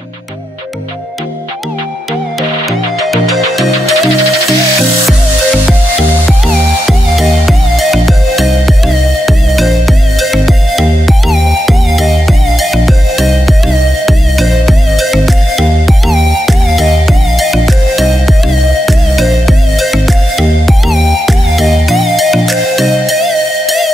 Tell me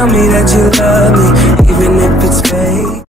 Tell me that you love me